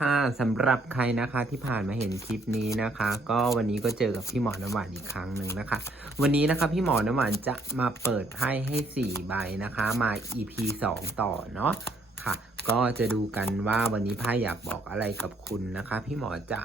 ค่ะสำหรับใครนะคะที่ผ่านมาเห็นคลิปนี้นะคะ ก็วันนี้ก็เจอกับพี่หมอน้ำหวานอีกครั้งหนึ่งนะคะ วันนี้นะคะพี่หมอน้ำหวานจะมาเปิดไพ่ให้ 4 ใบนะคะ มา EP 2 ต่อเนาะค่ะ ก็จะดูกันว่าวันนี้ไพ่อยากบอกอะไรกับคุณนะคะ พี่หมอจะ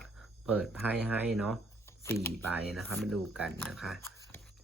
เปิดไพ่ให้เนาะ4ใบนะคะมาดูกันนะคะ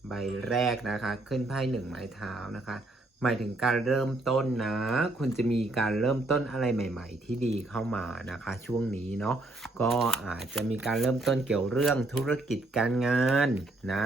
ใบแรกนะคะ ขึ้นไพ่หนึ่งไม้เท้านะคะ หมายถึงการเริ่มต้นนะ คุณจะมีการเริ่มต้นอะไรใหม่ ๆ ที่ดีเข้ามานะคะ ช่วงนี้เนาะก็อาจจะมีการเริ่มต้นเกี่ยวเรื่องธุรกิจการงานนะ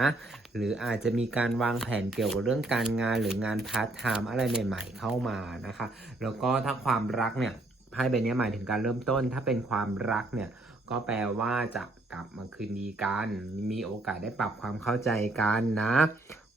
หรืออาจจะมีการวางแผนเกี่ยวกับเรื่องการงานหรืองานพาร์ทไทม์อะไรใหม่ ๆ เข้ามานะคะ แล้วก็ถ้าความรักเนี่ยไพ่ใบนี้หมายถึงการเริ่มต้น ถ้าเป็นความรักเนี่ยก็แปลว่าจะกลับมาคืนดีกัน มีโอกาสได้ปรับความเข้าใจกันนะ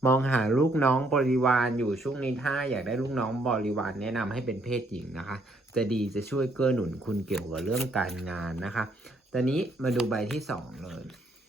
มองหาลูกน้องบริวารอยู่ช่วงนี้ถ้าอยากได้ลูกน้องบริวารแนะนำให้เป็นเพศหญิงนะคะ จะดีจะช่วยเกื้อหนุนคุณเกี่ยวกับเรื่องการงานนะคะ ตอนนี้มาดูใบที่สองเลย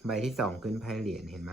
ใบที่สองขึ้นไพ่เหรียญเห็นไหม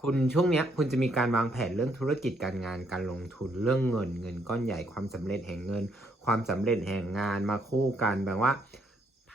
คุณช่วงนี้คุณจะมีการวางแผนเรื่องธุรกิจการงานการลงทุนเรื่องเงินเงินก้อนใหญ่ความสำเร็จแห่งเงิน ความสำเร็จแห่งงานมาคู่กันแปลว่า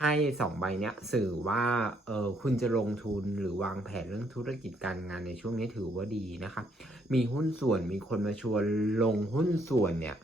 ไพ่สองใบเนี้ยสื่อว่าเออคุณจะลงทุนหรือวางแผนเรื่องธุรกิจการงานในช่วงนี้ถือว่าดีนะคะ มีหุ้นส่วนมีคนมาชวนลงหุ้นส่วนเนี่ย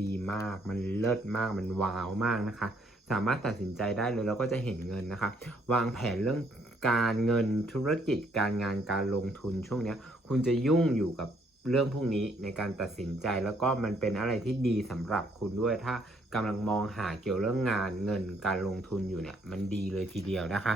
ดีมากมันเลิศมากมันว้าวมากนะคะ สามารถตัดสินใจได้เลยแล้วก็จะเห็นเงินนะคะ วางแผนเรื่องการเงินธุรกิจการงานการลงทุนช่วงนี้คุณจะยุ่งอยู่กับ เรื่องพวกนี้ในการตัดสินใจแล้วก็มันเป็นอะไรที่ดีสำหรับคุณด้วย ถ้ากำลังมองหาเกี่ยวเรื่องงานเงินการลงทุนอยู่เนี่ย มันดีเลยทีเดียวนะคะ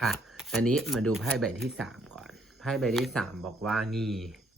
ค่ะตอนนี้มาดูไพ่ใบที่สามก่อนไพ่ใบที่สามบอกว่านี่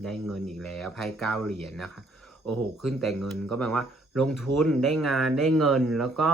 ได้เงินอีกแล้วไพ่เก้าเหรียญนะคะ โอ้โหขึ้นแต่เงินก็แปลว่า ลงทุนได้งานได้เงินแล้วก็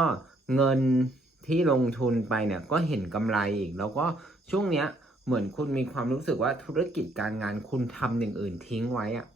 เงินที่ลงทุนไปเนี่ยก็เห็นกำไรอีกแล้วก็ช่วงเนี้ย เหมือนคุณมีความรู้สึกว่าธุรกิจการงานคุณทำหนึ่งอื่นทิ้งไว้อะ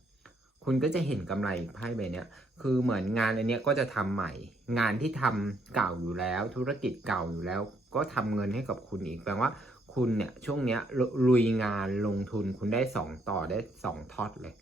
คุณก็จะเห็นกำไรไพ่ใบเนี้ย คือเหมือนงานอันเนี้ยก็จะทำใหม่ งานที่ทำเก่าอยู่แล้ว ธุรกิจเก่าอยู่แล้ว ก็ทำเงินให้กับคุณอีกแปลว่าคุณเนี่ยช่วงเนี้ยลุลุยงานลงทุนคุณได้สองต่อได้สองทอดเลย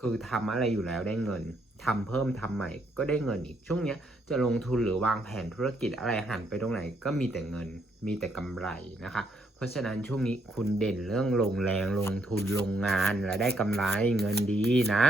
คือทำอะไรอยู่แล้วได้เงินทำเพิ่มทำใหม่ก็ได้เงินอีกช่วงเนี้ยจะลงทุนหรือวางแผนธุรกิจอะไรหันไปตรงไหน ก็มีแต่เงิน มีแต่กำไรนะคะ เพราะฉะนั้นช่วงนี้คุณเด่นเรื่องลงแรงลงทุนลงงานและได้กำไรเงินดีนะ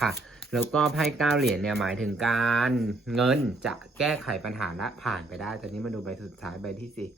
ค่ะ แล้วก็ไพ่เก้าเหรียญเนี่ยหมายถึงการเงินจะแก้ไขปัญหาและผ่านไปได้ตอนนี้มาดูใบสุดท้ายใบที่สี่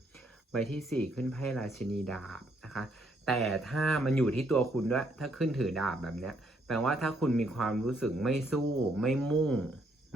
ใบที่สี่ขึ้นไพ่ราชินีดาบนะคะแต่ถ้ามันอยู่ที่ตัวคุณด้วย ถ้าขึ้นถือดาบแบบเนี้ย แปลว่าถ้าคุณมีความรู้สึกไม่สู้ไม่มุ่ง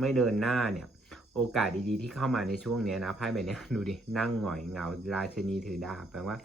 ไม่เดินหน้าเนี่ย โอกาสดีๆที่เข้ามาในช่วงเนี้ยนะไพ่ใบเนี้ยดูดินั่งหงอยเหงาราชนีถือดาบแปลว่า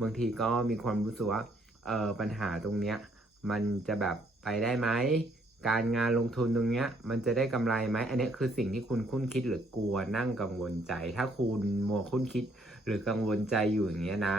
บางทีก็มีความรู้สึกว่าเออปัญหาตรงเนี้ย มันจะแบบไปได้ไหมการงานลงทุนตรงเนี้ย มันจะได้กำไรไหมอันนี้คือสิ่งที่คุณคุ้นคิดหรือกลัวนั่งกังวลใจ ถ้าคุณมัวคุ้นคิด หรือกังวลใจอยู่อย่างเงี้ยนะ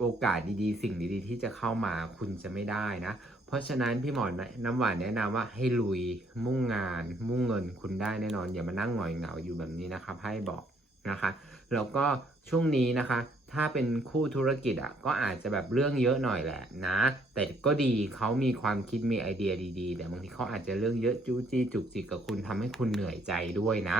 โอกาสดีๆ สิ่งดีๆ ที่จะเข้ามาคุณจะไม่ได้นะ เพราะฉะนั้นพี่หมอนน้ำหวานแนะนำว่าให้ลุยมุ่งงาน มุ่งเงินคุณได้แน่นอน อย่ามานั่งหงอยเหงาอยู่แบบนี้นะครับให้บอกนะคะแล้วก็ช่วงนี้นะคะ ถ้าเป็นคู่ธุรกิจอะก็อาจจะแบบเรื่องเยอะหน่อยแหละนะ แต่ก็ดีเขามีความคิดมีไอเดียดีๆ แต่บางทีเขาอาจจะเรื่องเยอะจู้จี้จุกจิกกับคุณทำให้คุณเหนื่อยใจด้วยนะ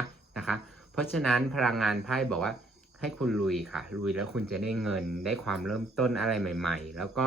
นะคะ เพราะฉะนั้นพลังงานไพ่บอกว่าให้คุณลุยค่ะลุยแล้วคุณจะได้เงินได้ความเริ่มต้นอะไรใหม่ ๆ แล้วก็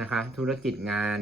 นะคะ ธุรกิจงาน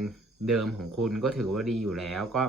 เดิมของคุณก็ถือว่าดีอยู่แล้ว ก็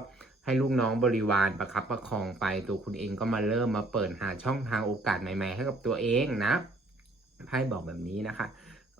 ให้ลูกน้องบริวารประคับประคองไปตัวคุณเองก็มาเริ่มมาเปิดหาช่องทางโอกาสใหม่ ๆ ให้กับตัวเองนะไพ่บอกแบบนี้นะคะ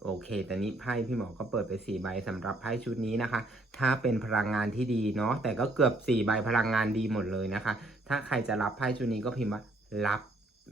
โอเคตอนนี้ไพ่พี่หมอก็เปิดไป4ใบสำหรับไพ่ชุดนี้นะคะ ถ้าเป็นพลังงานที่ดีเนาะแต่ก็เกือบ4ใบพลังงานดีหมดเลยนะคะ ถ้าใครจะรับไพ่ชุดนี้ก็พิมพ์ว่ารับ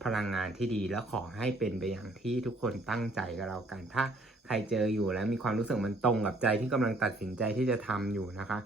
พลังงานที่ดีแล้วขอให้เป็นไปอย่างที่ทุกคนตั้งใจกับเรากัน ถ้าใครเจออยู่แล้วมีความรู้สึกมันตรงกับใจที่กำลังตัดสินใจที่จะทำอยู่นะคะ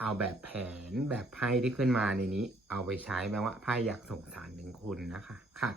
เอาแบบแผนแบบไพ่ที่ขึ้นมาในนี้ เอาไปใช้แปลว่าไพ่อยากส่งสารถึงคุณนะคะค่ะ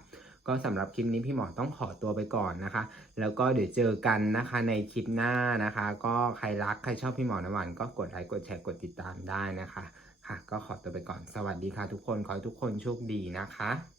ก็สำหรับคลิปนี้พี่หมอต้องขอตัวไปก่อนนะคะ แล้วก็เดี๋ยวเจอกันนะคะในคลิปหน้านะคะ ก็ใครรักใครชอบพี่หมอน้ำหวานก็กดไลค์กดแชร์กดติดตามได้นะคะ ค่ะ ก็ขอตัวไปก่อนสวัสดีค่ะทุกคนขอให้ทุกคนโชคดีนะคะ